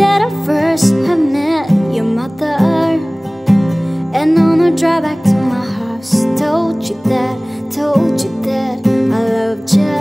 that I first have met your mother. And on a drive back to my house Told you that, told you that I loved you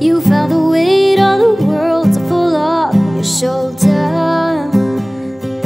You felt the weight of the world to fall off your shoulder.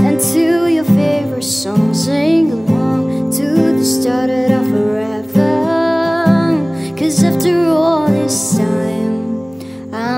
And to your favorite song Sing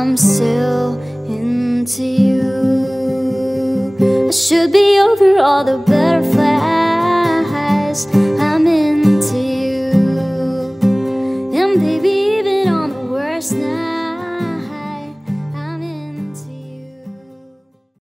I'm still into you. I should be over all the butterflies